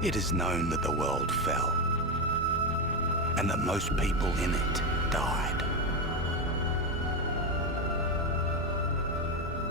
It is known that the world fell, and that most people in it died.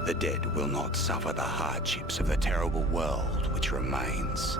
The dead will not suffer the hardships of the terrible world which remains.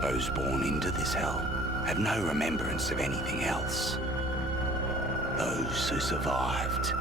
Those born into this hell have no remembrance of anything else. Those who survived,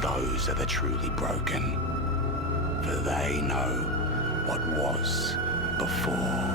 those are the truly broken, for they know what was before.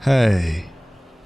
Hej,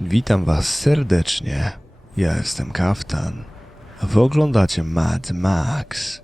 witam was serdecznie. Ja jestem Kaftan, a wy oglądacie Mad Max.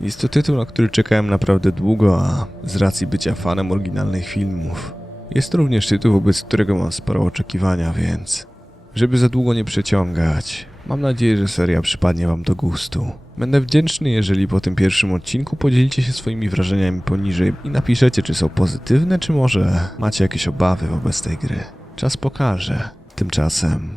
Jest to tytuł, na który czekałem naprawdę długo, a z racji bycia fanem oryginalnych filmów, jest również tytuł, wobec którego mam sporo oczekiwania, więc żeby za długo nie przeciągać, mam nadzieję, że seria przypadnie wam do gustu. Będę wdzięczny, jeżeli po tym pierwszym odcinku podzielicie się swoimi wrażeniami poniżej i napiszecie, czy są pozytywne, czy może macie jakieś obawy wobec tej gry. Czas pokaże. Tymczasem,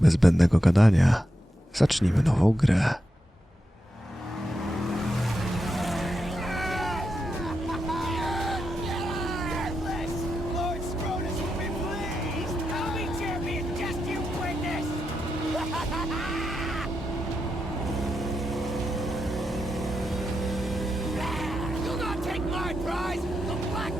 bez zbędnego gadania, zacznijmy nową grę.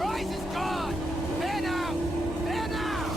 Prize is gone! There now! There now!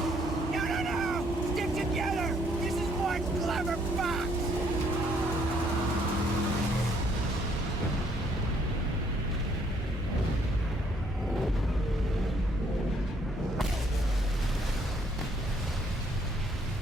No, no, no! Stick together! This is one clever fox!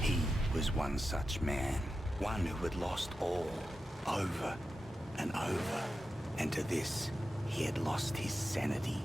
He was one such man, one who had lost all, over and over. And to this, he had lost his sanity.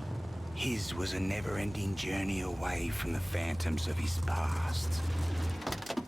His was a never-ending journey away from the phantoms of his past.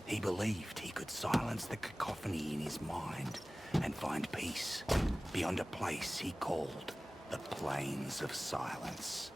He believed he could silence the cacophony in his mind and find peace beyond a place he called the Plains of Silence.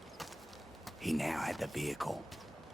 He now had the vehicle,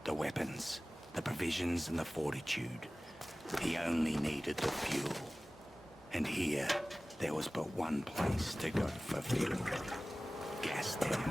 the weapons, the provisions, and the fortitude. He only needed the fuel. And here, there was but one place to go for fuel. Cast him.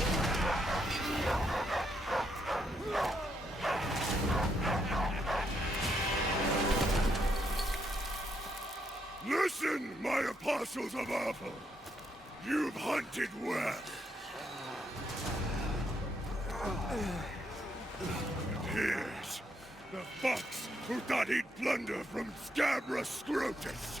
Who thought he'd plunder from Scabra Scrotus.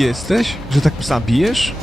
Jesteś, że tak psa bijesz?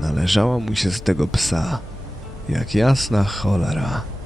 Należało mu się z tego psa, jak jasna cholera.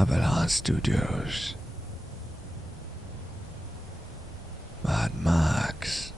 Avalon Studios. Mad Max.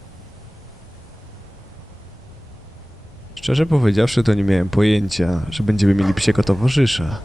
Szczerze powiedziawszy, to nie miałem pojęcia, że będziemy mieli psiego towarzysza.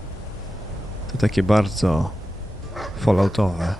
To takie bardzo falloutowe.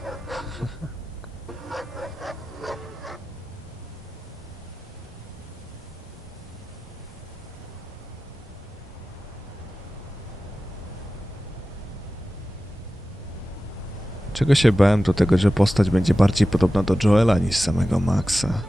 Czego się bałem, to tego, że postać będzie bardziej podobna do Joela niż samego Maxa.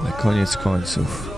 Ale koniec końców,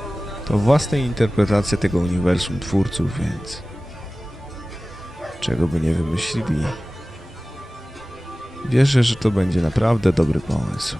to własna interpretacja tego uniwersum twórców, więc czego by nie wymyślili, wierzę, że to będzie naprawdę dobry pomysł.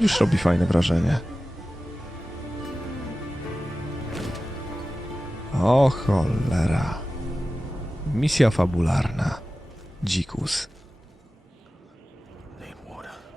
Już robi fajne wrażenie. O cholera. Misja fabularna. Dzikus.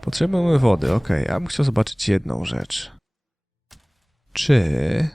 Potrzebujemy wody, okej. Ja bym chciał zobaczyć jedną rzecz. Czy...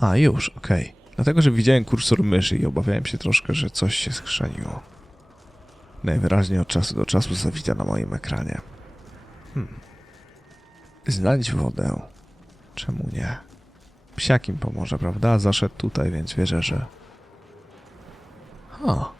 A, już, okej. Dlatego, że widziałem kursor myszy i obawiałem się troszkę, że coś się skrzeniło. Najwyraźniej od czasu do czasu zawita na moim ekranie. Hmm. Znajdź wodę. Czemu nie? Psiakim pomoże, prawda? Zaszedł tutaj, więc wierzę, że... Ha.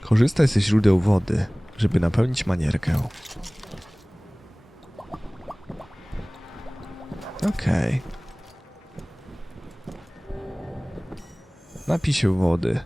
Korzystaj ze źródeł wody, żeby napełnić manierkę. Okej. Napij się wody.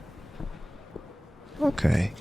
Okej.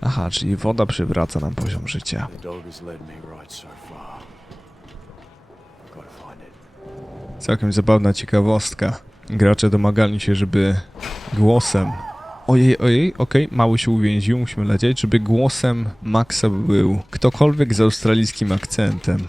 Aha, czyli woda przywraca nam poziom życia. Całkiem zabawna ciekawostka. Gracze domagali się, żeby głosem. Ojej, ojej, okej, mały się uwięził, musimy lecieć, żeby głosem Maxa był ktokolwiek z australijskim akcentem.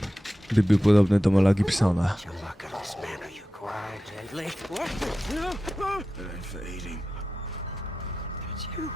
By był podobny do Mela Gibsona. You look at this man, are you quietly? What? No, no. It ain't for eating. It's you.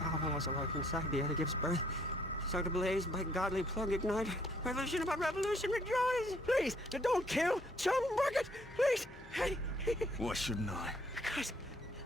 Valhalla was alive inside the Edda gives birth. Start ablaze by godly plug ignite. Revolution about revolution, rejoice! Please, don't kill Chum Bucket! Please! Hey, Why shouldn't I? because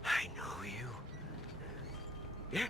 I know you. Yeah,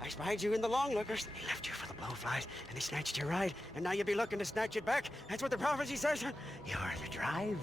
I spied you in the long lookers. They left you for the blowflies, and they snatched your ride, and now you'll be looking to snatch it back. That's what the prophecy says. You're the driver.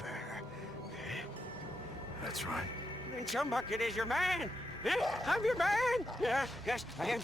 That's right. And Chumbucket is your man. Yeah, I'm your man. Yeah, yes, I am.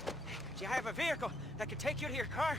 See, I have a vehicle that can take you to your car.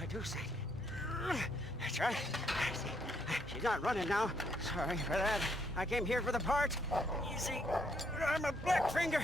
I do say. That's right. See, she's not running now. Sorry for that. I came here for the parts. You see, I'm a black finger.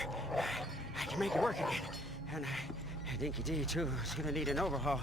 I can make it work again. And uh, Dinky D, too, is gonna need an overhaul.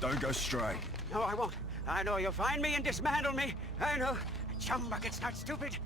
Don't go stray. No, I won't. I know you'll find me and dismantle me. I know. Chumbucket's not stupid.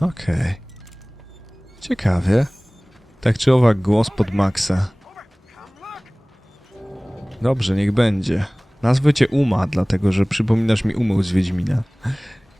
Okej. Ciekawie. Tak czy owak głos pod Maxa. Dobrze, niech będzie. Nazwę cię Uma, dlatego że przypominasz mi Umę z Wiedźmina.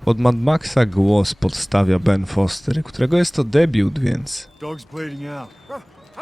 Pod Mad Maxa głos podstawia Ben Foster, którego jest to debiut, więc... Dog's bleeding out.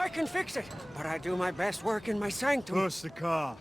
I can fix it, but I do my best work in my sanctum. The car.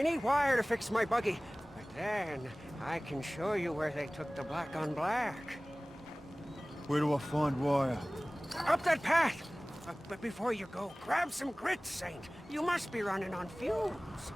I need wire to fix my buggy, but then I can show you where they took the black on black. Where do I find wire? Up that path. Uh, but before you go, grab some grit, Saint. You must be running on fumes.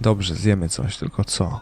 Dobrze, zjemy coś, tylko co?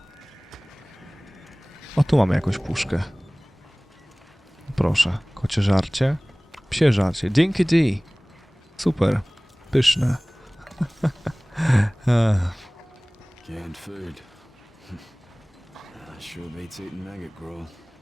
O, tu mamy jakąś puszkę. Proszę, kocie żarcie? Psie żarcie. Dzięki D. Super. Pyszne. Canned food.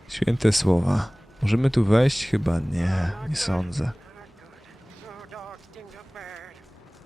Święte słowa. Możemy tu wejść? Chyba nie, nie sądzę.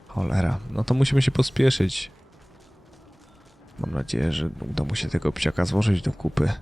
Cholera, no to musimy się pospieszyć. Mam nadzieję, że uda mu się tego psiaka złożyć do kupy.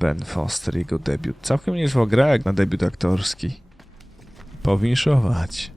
Ben Foster, jego debiut. Całkiem niezła gra jak na debiut aktorski. Powinszować.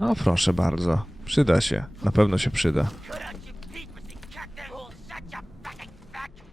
Oh. O, proszę bardzo. Przyda się. Na pewno się przyda.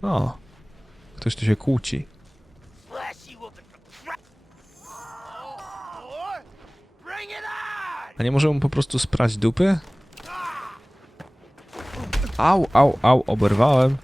O. Ktoś tu się kłóci. A nie możemy po prostu sprać dupy? Au, au, au, oberwałem.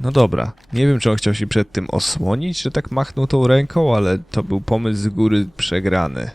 No dobra, nie wiem czy on chciał się przed tym osłonić, że tak machnął tą ręką, ale to był pomysł z góry przegrany.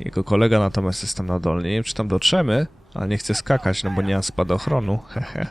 Jego kolega natomiast jest tam na dole. Nie wiem czy tam dotrzemy, ale nie chce skakać, no bo nie ma spadochronu, hehe.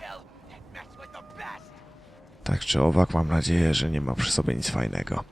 Tak czy owak, mam nadzieję, że nie ma przy sobie nic fajnego.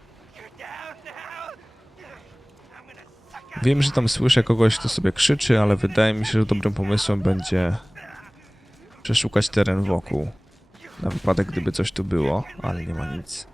Wiem, że tam słyszę kogoś, kto sobie krzyczy, ale wydaje mi się, że dobrym pomysłem będzie przeszukać teren wokół. Na wypadek, gdyby coś tu było, ale nie ma nic.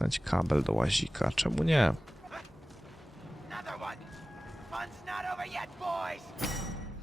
Dać kabel do łazika, czemu nie?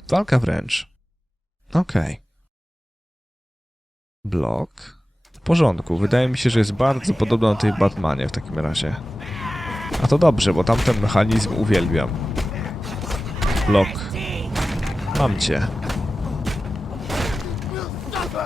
Walka wręcz. Okej. Blok. W porządku. Wydaje mi się, że jest bardzo podobna do tej Batmanie w takim razie. A to dobrze, bo tamten mechanizm uwielbiam. Blok. Mam cię.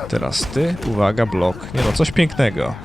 Teraz ty. Uwaga, blok. Nie no, coś pięknego.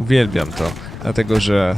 Uwielbiam to. Dlatego, że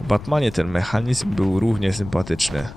w Batmanie ten mechanizm był równie sympatyczny.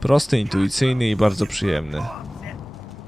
Prosty, intuicyjny i bardzo przyjemny.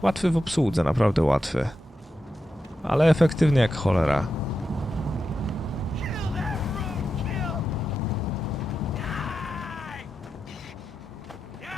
Łatwy w obsłudze, naprawdę łatwy. Ale efektywny jak cholera.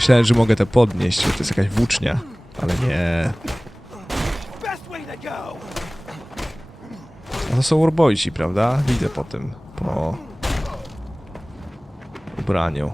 Myślałem, że mogę te podnieść, że to jest jakaś włócznia. Ale nie. A to są Warboyci, prawda? Widzę po tym. Po ubraniu.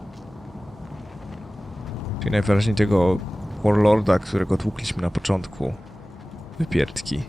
Czyli najwyraźniej tego Warlorda, którego tłukliśmy na początku. Wypierdki.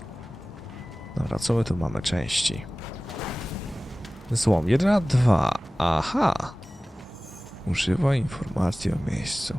Dobra, co my tu mamy? Części. Złom 1 a 2. Aha. Używa informacji o miejscu.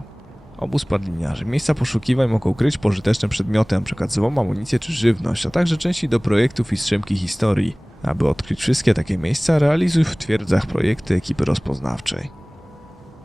Obóz padliniarzy. Miejsca poszukiwań mogą kryć pożyteczne przedmioty, np. złom, amunicję czy żywność, a także części do projektów i strzemki historii. Aby odkryć wszystkie takie miejsca, realizuj w twierdzach projekty ekipy rozpoznawczej.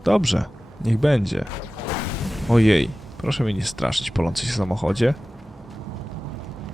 Dobrze, niech będzie. Ojej, proszę mnie nie straszyć polący się w samochodzie.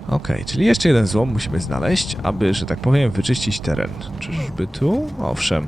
Okej, czyli jeszcze jeden złom musimy znaleźć, aby, że tak powiem, wyczyścić teren. Czyżby tu? Owszem.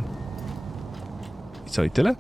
I co, i tyle?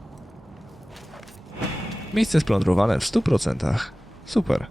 Miejsce splądrowane w 100%. Super.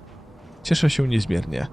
Cieszę się niezmiernie.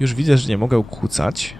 Już widzę, że nie mogę kłócać.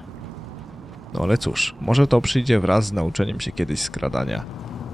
No ale cóż, może to przyjdzie wraz z nauczeniem się kiedyś skradania.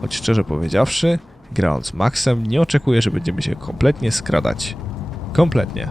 Choć szczerze powiedziawszy, grając Maxem, nie oczekuję, że będziemy się kompletnie skradać. Kompletnie.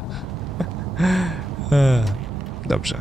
Eee, Dobrze.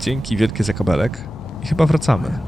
Dzięki wielkie za kabelek. I chyba wracamy.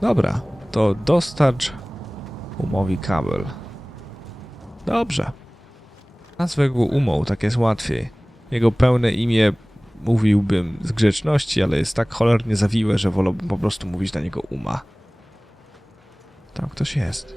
Dobra, to dostarcz umowi kabel. Dobrze. Nazwę go umą, tak jest łatwiej. Jego pełne imię mówiłbym z grzeczności, ale jest tak cholernie zawiłe, że wolałbym po prostu mówić na niego uma. Tam ktoś jest.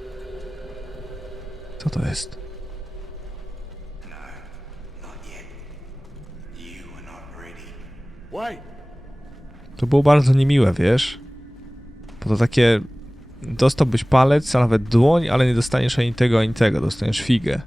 Co to jest? To było bardzo niemiłe, wiesz? Bo to takie... Dostałbyś palec, a nawet dłoń, ale nie dostaniesz ani tego, ani tego. Dostaniesz figę.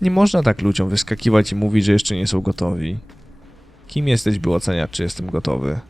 Nie można tak ludziom wyskakiwać i mówić, że jeszcze nie są gotowi. Kim jesteś, by oceniać, czy jestem gotowy?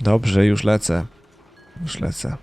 Dobrze, już lecę. Już lecę.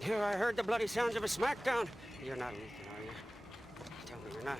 Here I heard the bloody sounds of a smackdown. You're not leaking, are you? Tell me you're not.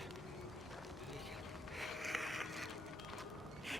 leaking. Huh? Praise be! Praise be!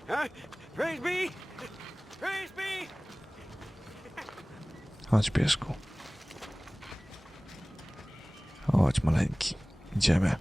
Chodź, piesku. Chodź, maleńki. Idziemy.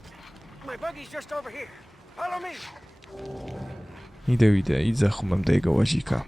Idę, idę. Idź za humem do jego łazika.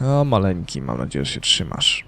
O, maleńki. Mam nadzieję, że się trzymasz.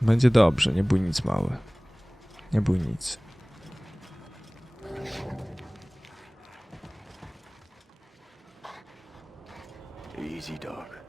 Będzie dobrze. Nie bój nic, mały. Nie bój nic. Easy, dog.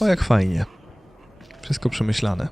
O, jak fajnie. Wszystko przemyślane.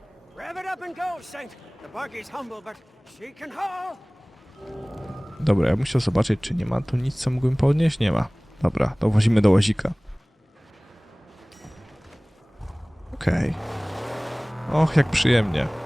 Dobra, ja bym chciał zobaczyć, czy nie ma tu nic, co mógłbym podnieść. Nie ma. Dobra, to wozimy do łazika. Okej. Och, jak przyjemnie.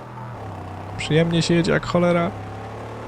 Przyjemnie się jedzie jak cholera.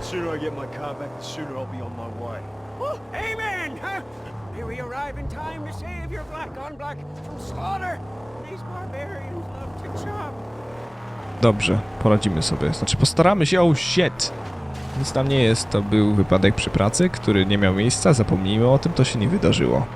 The sooner I get my car back, the sooner I'll be on my way. Woo, Amen! Huh? May we arrive in time to save your black on black from slaughter. These barbarians love to chop. Dobrze, poradzimy sobie. Znaczy, postaramy się. Oh shit! Nic tam nie jest. To był wypadek przy pracy, który nie miał miejsca. Zapomnijmy o tym, to się nie wydarzyło.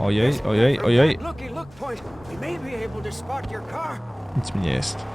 Ojej, ojej, ojej. Looky, look point. We may be able to spot your car. Nic mi nie jest.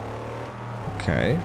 Okej.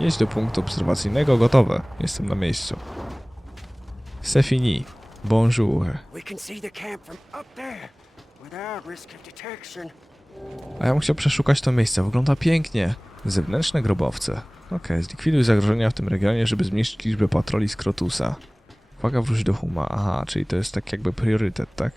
Jedź do punktu obserwacyjnego, gotowe. Jestem na miejscu. C'est fini. Bonjour. A ja chciał przeszukać to miejsce. Wygląda pięknie. Zewnętrzne grobowce. Okej, zlikwiduj zagrożenia w tym regionie, żeby zmniejszyć liczbę patroli Skrotusa. Uwaga, wróć do Huma. Aha, czyli to jest tak jakby priorytet, tak?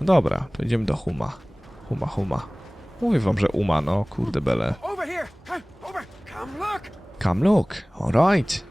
No dobra, to idziemy do Huma. Huma, Huma. Mówię wam, że Uma, no kurde bele. Over here! Come, look! Come look, alright.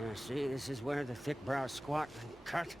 Yeah, see, this is where the thick brow squat and cut.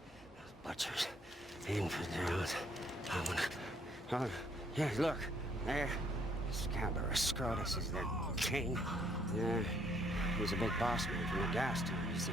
Butchers, infidels. I wanna... Oh, yeah, look, there. Scabarus Scrotus is their king. Yeah, he's a big boss man from the gas town, you see.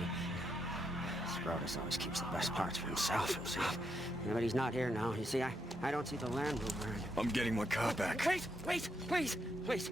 Scrotus always keeps the best parts for himself, himself. Yeah, but he's not here now. You see, I, I don't see the Land Rover. I'm getting my car back. Wait, wait, please, please.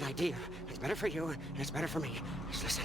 An idea. It's better for you, and it's better for me. Just listen.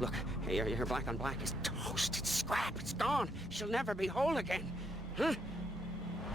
Look, your, your black on black is toast. It's scrap. It's gone. She'll never be whole again. Huh?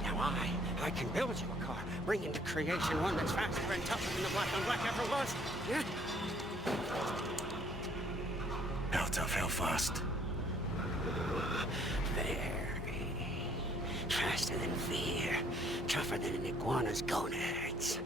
Now I, I can build you a car, bring into creation one that's faster and tougher than the black on black ever was. Yeah? How tough, how fast? Very. Faster than fear. Tougher than an iguana's gonads.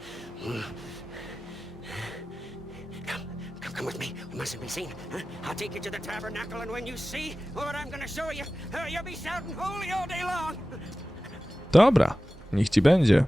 Come, come, come with me. We mustn't be seen. Huh? I'll take you to the tabernacle, and when you see what I'm gonna show you, uh, you'll be shouting holy all day long. Dobra, niech ci będzie.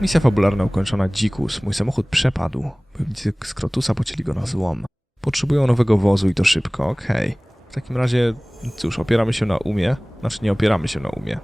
Misja fabularna ukończona. Dzikus. Mój samochód przepadł. Wojownicy Skrotusa pocięli go na złom. Potrzebują nowego wozu i to szybko, okej. W takim razie, cóż, opieramy się na umie. Znaczy nie opieramy się na umie.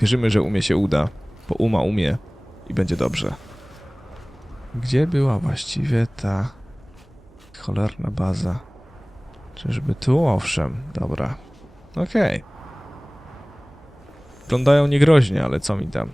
Wierzymy, że umie się uda, bo uma umie i będzie dobrze. Gdzie była właściwie ta cholerna baza? Czyżby tu? Owszem, dobra. Okej. Wyglądają niegroźnie, ale co mi tam?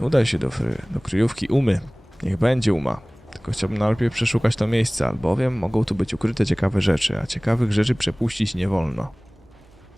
Udaj się do, fry, do kryjówki Umy. Niech będzie Uma. Tylko chciałbym najpierw przeszukać to miejsce, albowiem mogą tu być ukryte ciekawe rzeczy, a ciekawych rzeczy przepuścić nie wolno.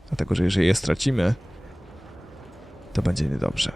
Dlatego, że jeżeli je stracimy, to będzie niedobrze.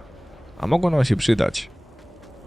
A mogą nam się przydać.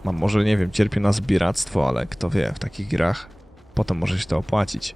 Mam może, nie wiem, cierpię na zbieractwo, ale kto wie, w takich grach potem może się to opłacić.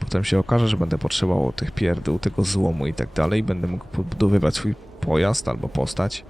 Potem się okaże, że będę potrzebował tych pierdół, tego złomu i tak dalej, będę mógł podbudowywać swój pojazd albo postać.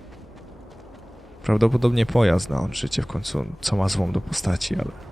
Prawdopodobnie pojazd na on życie w końcu, co ma złom do postaci, ale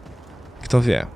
kto wie.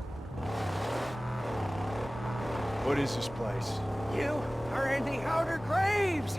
What is this place? You are in the outer graves.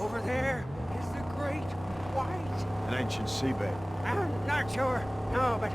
Over there is the Great White. An ancient seabed. I'm not sure. No, but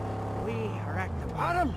we are at the bottom.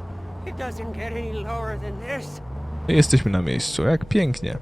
It doesn't get any lower than this. Jesteśmy na miejscu, jak pięknie.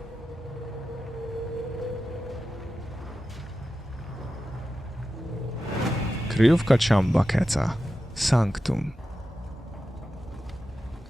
Kryjówka Ciamba Keca. Sanctum. Wysiadka. Kryjówka Ciamba Keca. When you're ready, Saint, my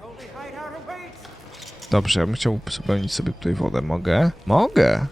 holy hideout awaits. Dobrze, ja bym chciał uzupełnić sobie tutaj wodę. Mogę? Mogę!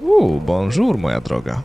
Uuu, bonjour, moja droga.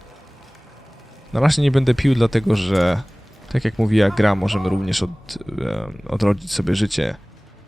Na razie nie będę pił, dlatego że, tak jak mówiła gra, możemy również od, e, odrodzić sobie życie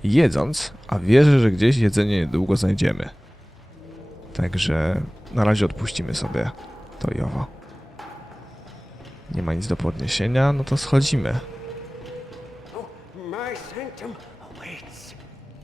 jedząc, a wierzę, że gdzieś jedzenie niedługo znajdziemy. Także na razie odpuścimy sobie to i owo. Nie ma nic do podniesienia, no to schodzimy.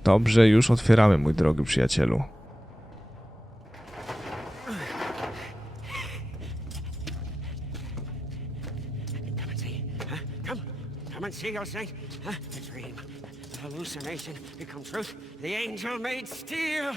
Dobrze, już otwieramy, mój drogi przyjacielu. Hallucination become truth. The.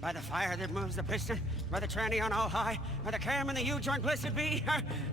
By the fire that moves the piston, by the tranny on all high, by the cam and the U-joint blessed be,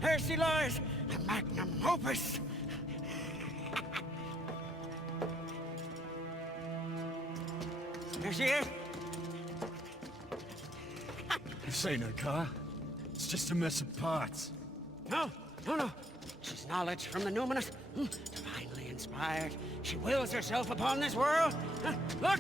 there she lies, the magnum opus. There she is. This ain't her car. It's just a mess of parts. No, no, no. She's knowledge from the numinous, mm, divinely inspired. She wills herself upon this world. Look!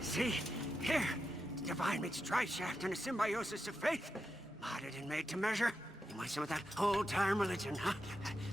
See, here, divine meets tri-shaft and a symbiosis of faith. Modded and made to measure. You want some of that old-time religion, huh?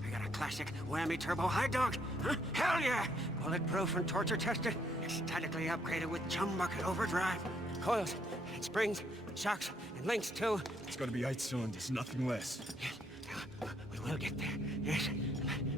I got a classic whammy turbo high dog. Huh? Hell yeah! Bulletproof and torture tested. Ecstatically upgraded with chum bucket overdrive. Coils and springs, shocks and links too. It's gonna be eight cylinders, nothing less. Yes, We will get there. Yes.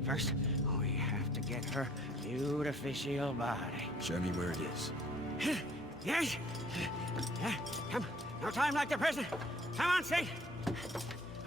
First, we have to get her beautificial body. Show me where it is. Yes. Yeah. Come. No time like the present. Come on.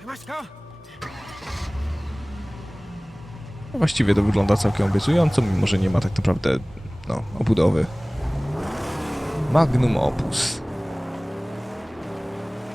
We must go. Właściwie to wygląda całkiem obiecująco, mimo że nie ma tak naprawdę, no, obudowy. Magnum Opus.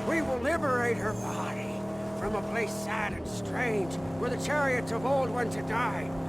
We will liberate her body from a place sad and strange, where the chariots of old went to die.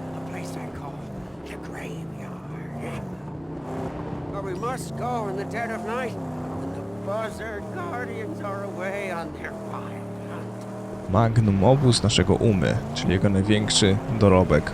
We must go in the dead of night, when the buzzard guardians are away on their wild hunt. Magnum Opus naszego umy, czyli jego największy dorobek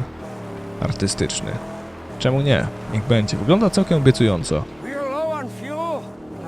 artystyczny. Czemu nie? Niech będzie. Wygląda całkiem obiecująco. We're low on fuel.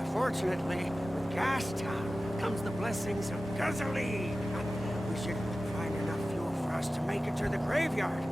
Unfortunately, with Gastown comes the blessings of gasoline. We should find enough fuel for us to make it to the graveyard.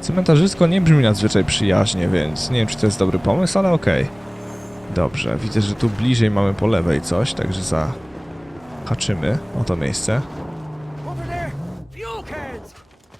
Cementarzysko nie brzmi nadzwyczaj przyjaźnie, więc nie wiem, czy to jest dobry pomysł, ale okej. Dobrze, widzę, że tu bliżej mamy po lewej coś, także zahaczymy o to miejsce.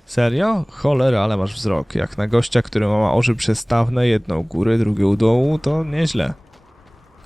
Serio? Cholera, ale masz wzrok. Jak na gościa, który ma oczy przestawne, jedno u góry, drugie u dołu, to nieźle.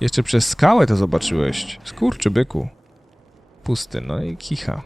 Jeszcze przez skałę to zobaczyłeś. Skurczy byku. Pusty, no i kicha.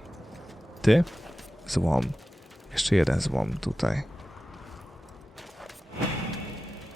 Ty? Złom. Jeszcze jeden złom tutaj.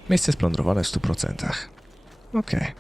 Miejsce splądrowane w 100%. Okej.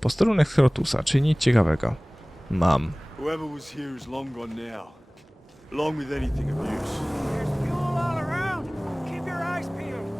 Posterunek Krotusa, czyli nic ciekawego. Mam. Whoever was here is long gone now. Along with anything of use. There's fuel all around. Keep your eyes peeled.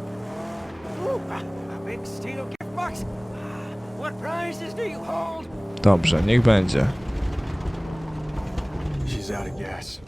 Ooh, a, a big steel gift box. What prizes do you hold? Dobrze, niech będzie.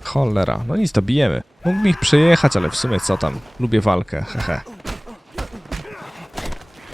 Cholera, no nic, to bijemy. Mógłbym ich przejechać, ale w sumie co tam? Lubię walkę, hehe.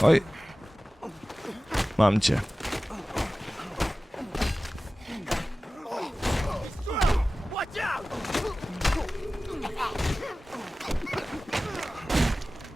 Oj. Mam cię.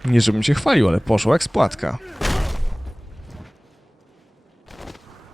Nie żebym się chwalił, ale poszło jak spłatka.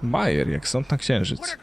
Bajer, jak sąd na księżyc.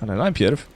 Ale najpierw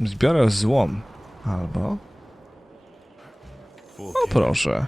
zbiorę złom. Albo... O proszę.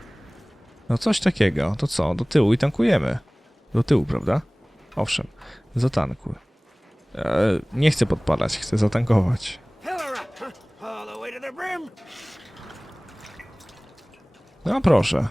No coś takiego. To co? Do tyłu i tankujemy. Do tyłu, prawda? Owszem. Zatankuj. E, nie chcę podpalać, chcę zatankować. No proszę.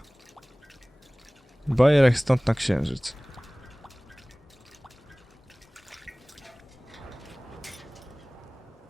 Bajerek stąd na księżyc.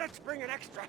Let's bring an extra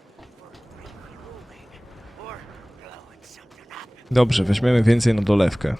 Dobrze, weźmiemy więcej na dolewkę.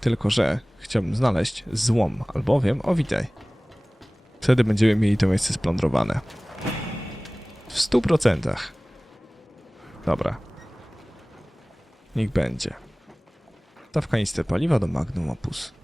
Tylko, że chciałbym znaleźć złom, albowiem, o witaj. Wtedy będziemy mieli to miejsce splądrowane. W stu procentach. Dobra. Niech będzie. Ta w paliwa do Magnum Opus.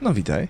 No witaj.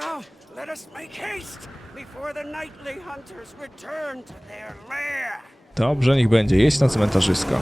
Now, let us make haste before the nightly hunters return to their lair. Dobrze, niech będzie. Jedź na cmentarzysko.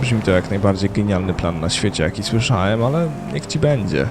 Brzmi to jak najbardziej genialny plan na świecie, jaki słyszałem, ale niech ci będzie.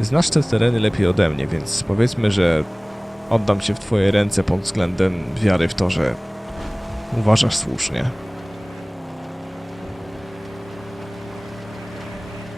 Znasz te tereny lepiej ode mnie, więc powiedzmy, że oddam się w twoje ręce pod względem wiary w to, że uważasz słusznie.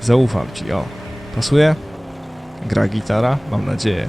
Zaufam ci, o. Pasuje? Gra gitara? Mam nadzieję.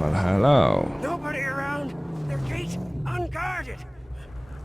Well, hello. Nobody around. Their gate unguarded.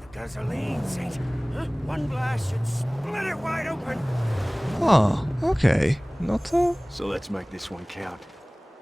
The gasoline, Saint. Huh? One blast should split it wide open. O, okej. No to... So let's make this one count.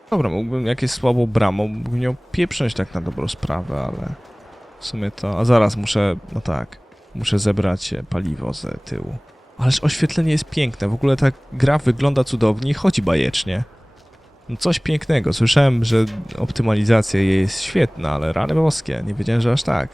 Dobra, mógłbym, jak jest słabą bramą, mógłbym ją pieprząć tak na dobrą sprawę, ale... W sumie to... A zaraz muszę... No tak. Muszę zebrać e, paliwo z tyłu. Ależ oświetlenie jest piękne. W ogóle ta gra wygląda cudownie i chodzi bajecznie. No coś pięknego. Słyszałem, że optymalizacja jej jest świetna, ale rany boskie. Nie wiedziałem, że aż tak.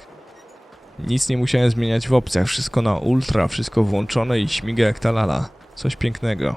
Nic nie musiałem zmieniać w opcjach. Wszystko na ultra, wszystko włączone i śmiga jak ta lala. Coś pięknego.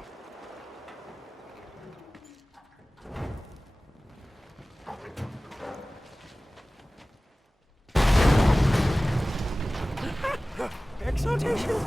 Exaltation!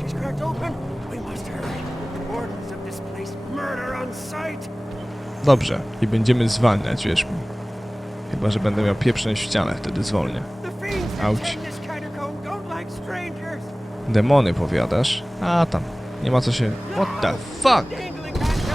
She's cracked open. We must hurry. The wardens of this place murder on sight. Dobrze, i będziemy zwalniać, wierz mi. Chyba, że będę miał pieprząć w ścianę, wtedy zwolnię. The fiends that Ouch. tend this catacomb don't like strangers. Demony powiadasz? A tam, nie ma co się... What the fuck?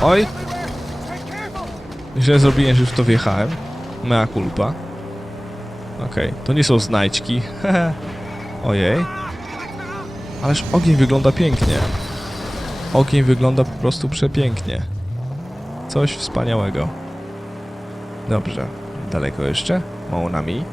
Oj, źle zrobiłem, że już to wjechałem. Mea culpa. Okej, to nie są znajdźki. Ojej. Ależ ogień wygląda pięknie. Ogień wygląda po prostu przepięknie. Coś wspaniałego. Dobrze. Daleko jeszcze? Mało nami?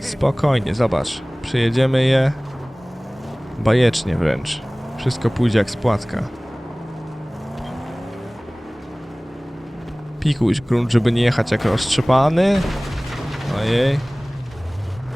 Spokojnie, zobacz. Przejedziemy je bajecznie wręcz. Wszystko pójdzie jak spłatka. Pikuś grunt, żeby nie jechać jak roztrzepany. Ojej.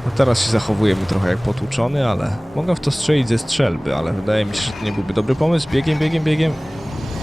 No teraz się zachowujemy trochę jak potłuczony, ale mogę w to strzelić ze strzelby, ale wydaje mi się, że to nie byłby dobry pomysł. Biegiem, biegiem, biegiem.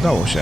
Dało się.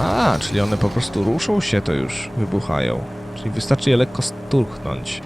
A, czyli one po prostu ruszą się, to już wybuchają. Czyli wystarczy je lekko sturchnąć.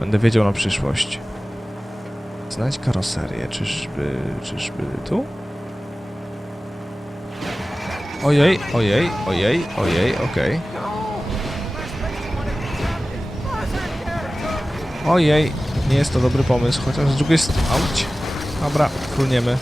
Będę wiedział na przyszłość. Znajdź karoserię, czyżby, czyżby tu? Ojej, ojej, ojej, ojej, okej. Ojej, nie jest to dobry pomysł, chociaż z drugiej strony... Auć. Dobra, fruniemy.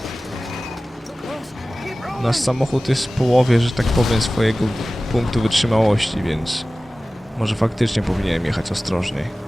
Nasz samochód jest w połowie, że tak powiem, swojego punktu wytrzymałości, więc... Może faktycznie powinienem jechać ostrożniej.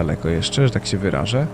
Daleko jeszcze, że tak się wyrażę?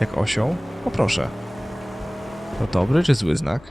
Jak osią? Poproszę. To dobry czy zły znak?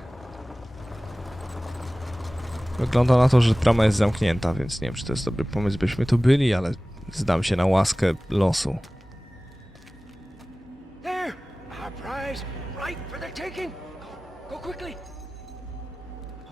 Wygląda na to, że brama jest zamknięta, więc nie wiem, czy to jest dobry pomysł, byśmy tu byli, ale zdam się na łaskę losu.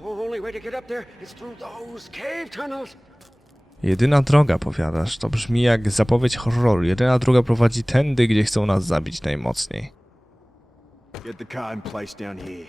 Only. Jedyna droga, powiadasz, to brzmi jak zapowiedź horroru. Jedyna droga prowadzi tędy, gdzie chcą nas zabić najmocniej. Get the car in place down here.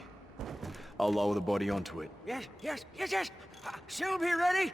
I'll lower the body onto it. Yes, yes, yes, yes. Uh, she'll be ready,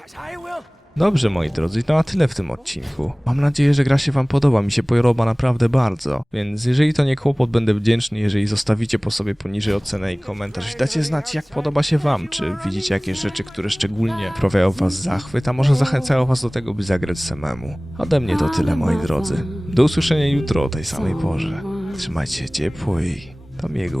as I will. Dobrze, moi drodzy, to na tyle w tym odcinku. Mam nadzieję, że gra się wam podoba, mi się podoba naprawdę bardzo. Więc jeżeli to nie kłopot, będę wdzięczny, jeżeli zostawicie po sobie poniżej ocenę i komentarz i dacie znać, jak podoba się wam, czy widzicie jakieś rzeczy, które szczególnie sprawiają was zachwyt, a może zachęcają was do tego, by zagrać samemu. Ode mnie to tyle, moi drodzy. Do usłyszenia jutro o tej samej porze. Trzymajcie się ciepło i do miłego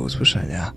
usłyszenia.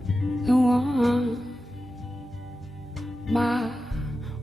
my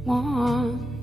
one,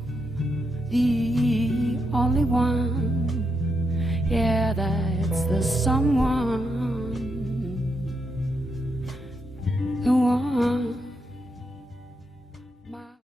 the only one. Yeah, that's the someone, the one.